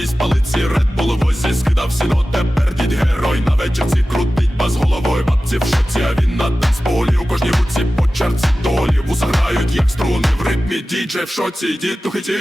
замість палиці Ред Bull у возі. Скидав сіно, тепер дід герой. На вечірці крутить бас головою. Бабці в шоці, а він на танцполі у кожній руці по чарці долі. Грають, як струни. В ритмі діджей в шоці, дід у хиті.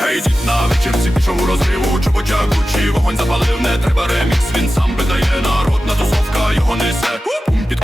Гей, дід на вечірці пішов у розриву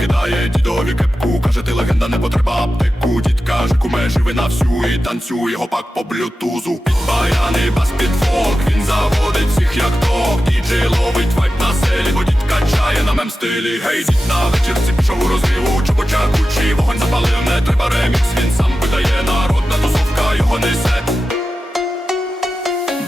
Підкидає дідові кепку. Каже, ти легенда, не потреба аптеку. Дід каже, куме, живи на всю і танцює його пак по блютузу. Під баяни, бас під фок. Він заводить всіх як ток. Діджей ловить вайп на селі, бо дід качає на мем стилі. Гей, дід на вечірці пішов у розриву Чоботя Гучі, вогонь запалив, не треба ремікс. Він сам видає народна тусовка, його несе.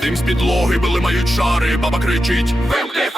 Дим з підлоги били мають шари, баба кричить Вимкни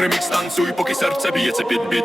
ремікс танцюй, поки серце б'ється під біт